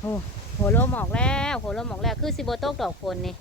โอ้โหลมออกแล้วโหลมออกแล้วคือสิบโตกดอกฝนนี่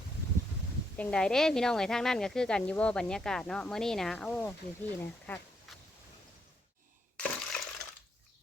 จังใดเด้พี่น้องไอ้ทางนั่นก็คือกันอยู่บ่บรรยากาศเนาะเมื่อนี้นะโอ้อยู่ที่นะคัก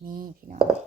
นี่พี่น้อง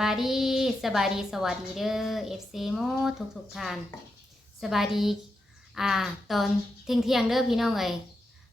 บายดีสบายดีสวัสดีเด้อ FC โมทุกทุกท่านสบายดี อ่า ตอนเที่ยงเที่ยงเด้อพี่น้องเอย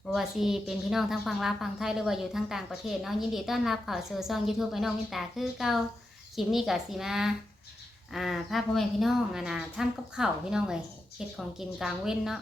บ่ว่าสิเป็นพี่น้องทั้งฝั่งลาวฝั่งไทยหรือว่าอยู่ทั้งต่างประเทศเนาะยินดีต้อนรับเข้าสู่ช่อง YouTube ไปน้องมินตาคือเก่าคลิปนี้ก็สิมาอ่าพาพ่อแม่พี่น้องอะนะทำกับข้าวพี่น้องเอ้ยเฮ็ดของกินกลางเว้นเนาะ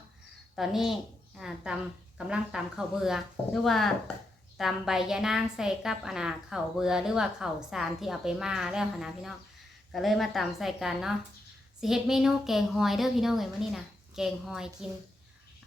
ตอนนี้อ่าตำกำลังตำข้าวเบื่อหรือว่า ตำใบยะนางใส่กับอนน่ะข้าเบือหรือว่าเข้าสารที่เอาไปมาแล้วค่ะนะพี่น้องก็เลยมาตำใส่กันเนาะสิเฮ็ดเมนูแกงหอยเด้อพี่น้องเอ้ยมื้อนี้นะแกงหอยกิน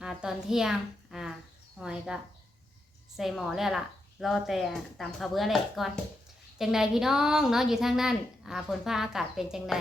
อ่าตอนเที่ยงอ่าหอยก็ใส่หม้อแล้วล่ะรอแต่ตำข้าวเบือแหละก่อนจังใดพี่น้องเนาะอยู่ทางนั้นอ่าฝนฟ้าอากาศเป็นจังใด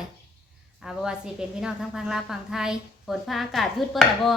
อ่าบว่าสิเป็นพี่น้องทั้งพังลาวฝั่งไทยฝนฟ้าอากาศยุดเปิดละบ่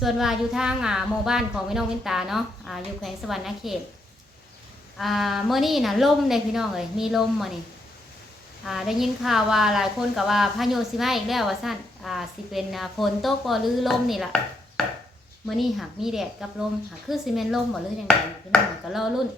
ส่วนว่าอยู่ทางอ่าหมู่บ้านของพี่น้องเวนตาเนาะอ่าอยู่แขวงสวรรณเขต อ่าเมื่อนี้น่ะลมเลยพี่น้องเอ้ยมีลมมานี่อ่าได้ยินข่าวว่าหลายคนก็ว่าพายุสิมาอีกแล้วว่าซั่นอ่าสิเป็นฝนตกบ่หรือลมนี่ล่ะเมื่อนี้หากมีแดดกับลมหากคือสิเมนลมบ่หรือจังไดพี่น้องก็รอรุ่น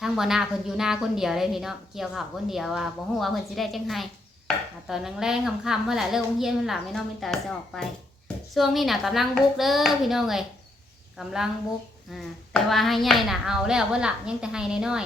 ทางบ่อนาเพิ่นอยู่หน้าคนเดียวเลยพี่น้องเกี่ยวข้าวคนเดียวว่าบ่ฮู้ว่าเพิ่นสิได้จังไห้อ่าตอนแรงๆค่ำๆเมื่อไหร่เลิกโรงเรียนเพิ่นหลับไม่น้องมิตาจะออกไป ช่วงนี้น่ะกำลังบุกเด้อพี่น้องเอ้ยกำลังบุก อ่าแต่ว่าให้ใหญ่น่ะเอาแล้วเบ่ละยังแต่ให้น้อย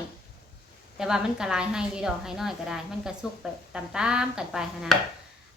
ๆแต่ว่ามันก็หลายให้อยู่ดอกให้น้อยก็ได้ มันก็สุกไปตามๆกันไปหั้นนะ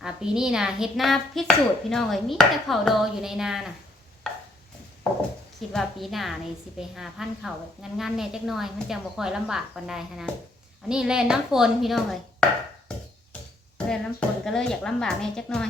อ่าปีนี้นะเฮ็ดหน้าพิสูจน์พี่น้องเอ้ยมีแต่ข้าวดออยู่ในนาน่ะ คิดว่าปีหน้าในสิไปหาพันธุ์เขาแบบงานๆแหน่จักหน่อย มันจังบ่ค่อยลำบากปานใดหั้นนะอันนี้แล่นน้ำฝนพี่น้องเอ้ยแล่นน้ำฝนก็เลยอยากลำบากแหน่จักหน่อย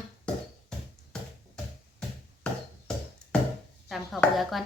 ตามข้าวเบือก่อน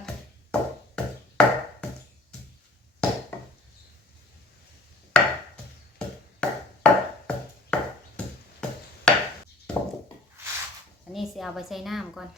อันนี้สิ เอาไปใส่น้ำก่อน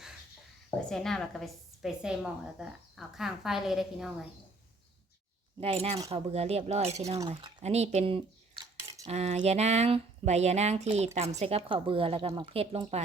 ไปใส่น้ำแล้วก็ไปไปใส่หม้อแล้วก็เอาข้างไฟเลยได้พี่น้องเลยได้น้ำข้าวเบื่อเรียบร้อยพี่น้องเลยอันนี้เป็นอ่ายานางใบยานางที่ตำใส่กับข้าวเบื่อแล้วก็หมักเพชรลงไป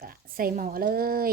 ก็ใส่หม้อเลย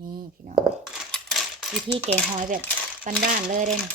นี่พี่น้องเลยวิธีแกงหอยแบบบ้านๆเลยได้นะ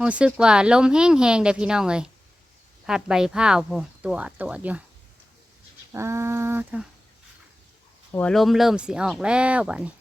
รู้สึกว่าลมแห้งแหงๆเด้พี่น้องเลยพัดใบพ้าพูตัวตัวอยู่หัวลมเริ่มสิออกแล้วบัดนี้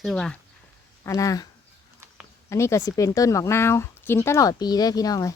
คือว่าอันน่ะอันนี้ก็สิเป็นต้นหมากนาว กินตลอดปีได้พี่น้องเลย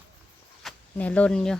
เนี่ยลนอยู่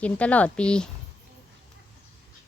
กินตลอดปี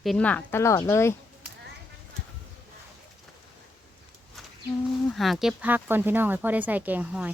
เป็นหมากตลอดเลยหาเก็บพักก่อนพี่น้องเลยพ่อได้ใส่แกงหอย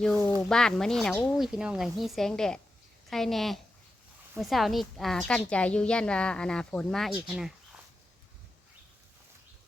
อยู่บ้านเมื่อนี้นะอุ้ยพี่น้องไงมีแสงแดดใครแน่เมื่อเช้านี่อ่ากั้นใจอยู่ย่านว่าอนาฝนมาอีกนะ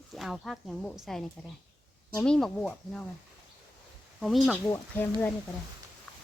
สิเอาพักอย่างบุใส่นี่ก็ได้โมมีหมักบวบพี่น้องเลยโมมีหมักบวบแทมเพื่อนนี่ก็ได้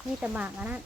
นี่แต่หมากอันนั้น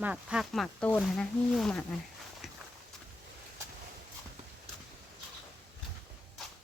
หมากผักหมากต้นนะนี่อยู่หมากอันะ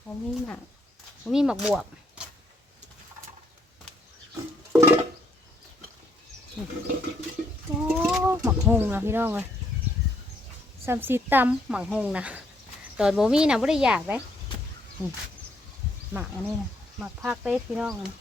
โมมีหมากโมมีหมักบวบ โอ้หมักหงนะพี่น้องเลยซัมซีตำหมักหงนะตอนโบมี่นะไม่ได้อยากเลยนี่หมักอันนี้นะหมักผักเป็ดพี่น้องนะ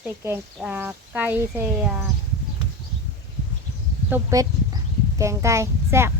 ใส่แกงอ่าไก่ใส่อ่าต้มเป็ดแกงไก่แซ่บ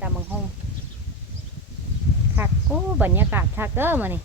ตำหมักหงคักโอ้บรรยากาศคักเด้อมานี่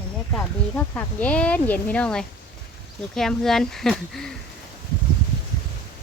บรรยากาศดีคักคักๆเย็นเย็นพี่น้องเลย อยู่แคมเพื่อน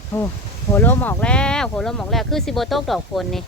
โอ้โหลมออกแล้วโหลมออกแล้ว คือสิโบตกดอกฝนนี่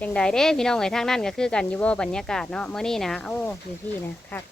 จังใดเด้พี่น้องไอ้ทางนั้นก็คือกันอยู่บ่บรรยากาศเนาะเมื่อนี้นะโอ้อยู่ที่นะคัก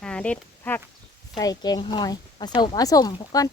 หาเด็ดผักใส่แกงหอย เอาสมเอาสมพวกก่อน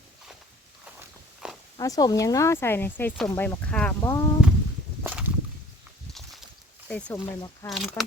เอาสมยังเนาะใส่ในใส่สมใบมะขามบ่ส่สมใบมะขามก่อน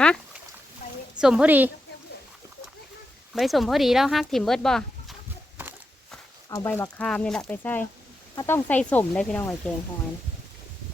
ฮะสมพอดี บสมพอดีแล้วฮักถิ่มเบิดบ่เอาใบมะขามนี่แหละไปใส่ถ้าต้องใส่สมเลยพี่น้องไอ้แกงหอยนะ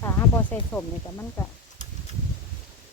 ถ้าถ้าบอใส่สมเนี่ยก็มันก็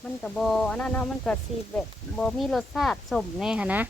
มันก็บอันนั้นเนาะมันก็สีแบบบมีรสชาติสมแน่ฮะนะ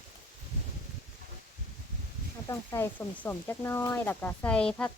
ถ้าต้องใส่สมสมจักน้อยแล้วก็ใส่ผัก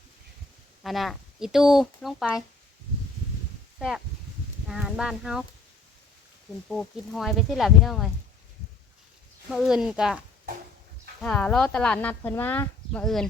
อันน่ะอีตูลงไปแซ่บอาหารบ้านเฮากินปูกินหอยไปสิล่ะพี่น้องเลยเมื่ออื่นก็ ถ้ารอตลาดนัดเพิ่นมามื่ออื่น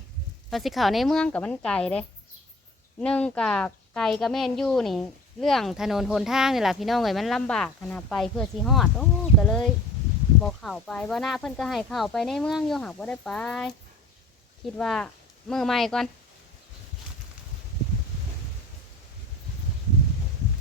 พอสิเขาในเมืองกับมันไก่เลยหนึ่งกับไก่กับแม่นยู่นี่ เรื่องถนนหนทางนี่แหละพี่น้องเลยมันลำบากขนาดไปเพื่อสิฮอดโอ้ก็เลยบอกเข่าไปบ่หน้าเพิ่นก็ให้เข่าไปในเมืองอยู่หากบ่ได้ไป คิดว่ามือใหม่ก่อน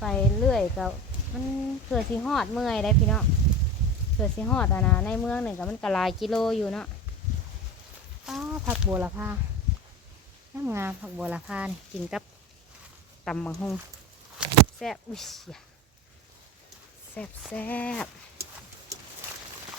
ไปเรื่อยก็มันเพื่อสิฮอดเมื่อยได้พี่น้องเพื่อสิฮอดอะนะในเมืองหนึ่งก็มันก็หลายกิโลอยู่เนาะ ผักบัวละพางามงามผักบัวละพานี่กินกับตำบังฮงแซ่บอุ้ยเสียแซ่บแซ่บ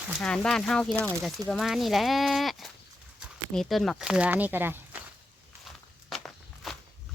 อาหารบ้านเฮาพี่น้องเลยก็สิประมาณนี้แหละนี่ต้นมะเขืออันนี้ก็ได้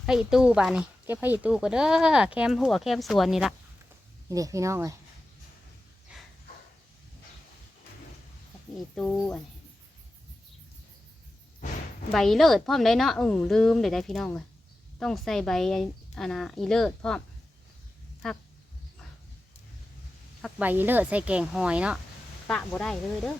ให้ตู้บ้านนี่เก็บให้ตู้ก็เด้อแคมหัวแคมสวนนี่ละนี่เด็กพี่น้องเลยอีตู้อันนี้ ใบเลิศพร้อมได้เนาะอือลืมเลยได้พี่น้องเลยต้องใส่ใบอันนะอีเลิศพร้อมพักพักใบอีเลิศใส่แกงหอยเนาะปะบ่ได้เลยเด้อ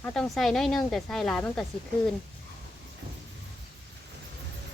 เราต้องใส่น้อยนึงแต่ใส่หลายมันก็สิคืน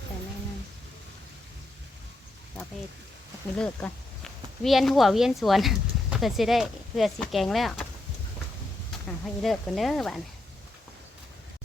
ใส่น้อยนึงเราไปพักอีเลิศก่อนเวียนหัวเวียนสวนเพื่อสิได้เพื่อสิแกงแล้วอ่าพักอีเลิศก่อนเด้อบ้าน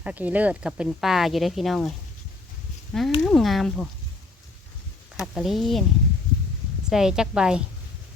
พักอีเลิศกับเป็นป่าอยู่ได้พี่น้องเลยงามงามพอผักกะลีนใส่จักใบ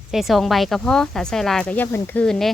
ใส่สองใบก็พอถ้าใส่ลายก็ย่ำเพิ่นคืนเด้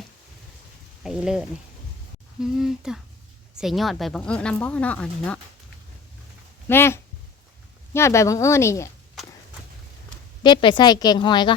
พักอีเลิศนี่อืมจ้ะใส่ยอดใบบังเอิญน้ำบ่อเนาะอันนี้เนาะแม่ยอดใบบังเอิญนี่เด็ดไปใส่แกงหอยก็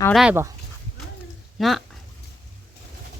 เอาได้บ่เนาะ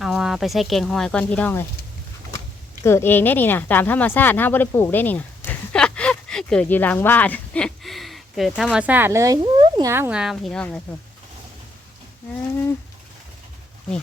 เอาไปใส่แกงหอยก่อนพี่น้องเลย เกิดเองได้นี่นะตามธรรมชาติห้าบ่ได้ปลูกได้นี่นะเกิดอยู่หลังบ้านเกิดธรรมชาติเลยงามงามพี่น้องเลยทุกนี่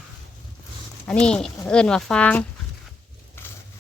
อันนี้เอิ้นว่าฟาง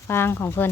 ฟางของเพิ่น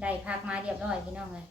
ได้พักมาเรียบร้อยพี่น้องเลย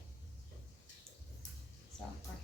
สองก่อน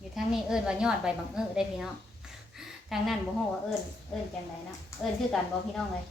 อยู่ทางนี้เอิญว่ายอดใบบังเอิญได้พี่น้องทางนั้นบ่ฮู้ว่าเอิญเอิญจังไดเนาะเอิญคือกันบ่พี่น้องเลย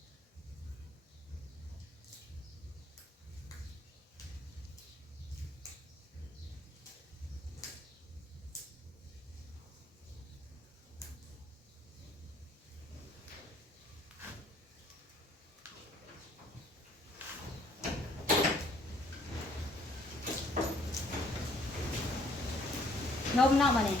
ลมเนาะมาเนี่ย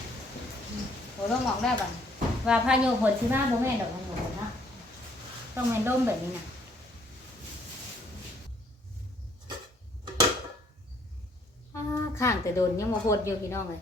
โหลมออกได้บ่ว่าพายุฝนสิมาบ่แม่นดอกมันหมดนะต้องแม่นลมแบบนี้นะข้างแต่โดนยังมาโหดอยู่พี่น้องเลย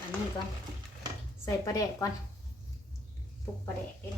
อันนี้ก่อนใส่ปลาแดกก่อนปลุกปลาแดกเอง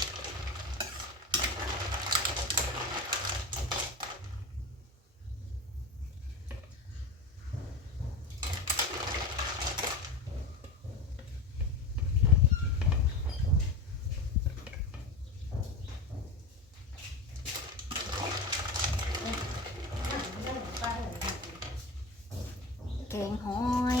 แกงหอย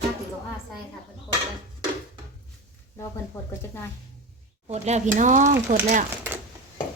ถ้าติดกับผ้าใส่ค่ะเพิ่นพดเลยรอเพิ่นพดก็จักหน่อยพดแล้วพี่น้องพดแล้ว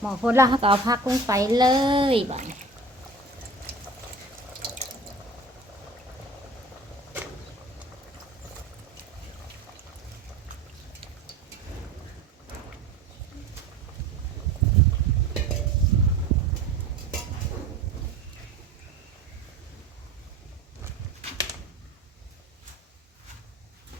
หมอพดแล้วเขาก็เอาพักลงไปเลยบ่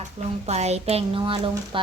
ายลงไปแป้งนัวลงไป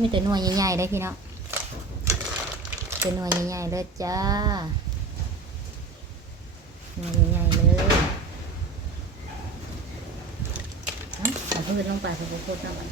มีแต่หน่วยใหญ่ๆได้พี่เนาะเป็นหน่วยใหญ่ๆเลยจ้าหน่วยใหญ่ๆเลยเอาเอาพืชลงไปพืชพูดลงไป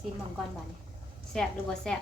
ซิมมังกรบันแซ่บหรือว่าแซ่บ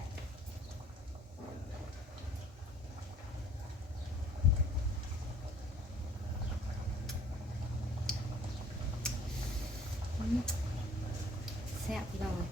แซ่บพี่น้องเลย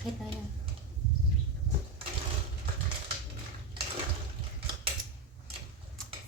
เผ็ดเลยนะ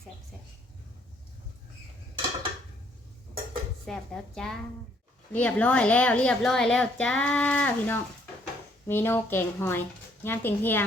แซ่บแซ่บแซ่บแล้วจ้า เรียบร้อยแล้ว เรียบร้อยแล้วจ้าพี่น้องเมนูแกงหอยงานเที่ยงเที่ยง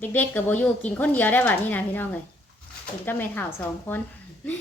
เด็กๆกับโบยูกินคนเดียวได้บัดนี่นะพี่น้องเลยกินก็ไม่เท่าสองคน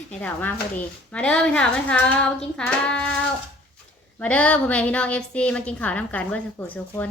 ไม่เท่ามากพอดี มาเด้อไม่เท่าไม่เท่ามากินข้าวมาเด้อพ่อแม่พี่น้องเอฟซีมากินข้าวน้ำกันเพื่อสุขสุขคน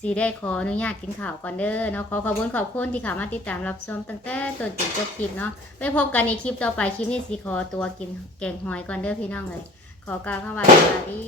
สีได้ขออนุญาตกินข้าวก่อนเด้อเนาะขอขอบคุณขอบคุณที่ข้ามาติดตามรับชมตั้งแต่ต้นจนจบคลิปเนาะไปพบกันในคลิปต่อไปคลิปนี้สีขอตัวกินแกงหอยก่อนเด้อพี่น้องเลย ขอกล่าวคำว่าสวัสดี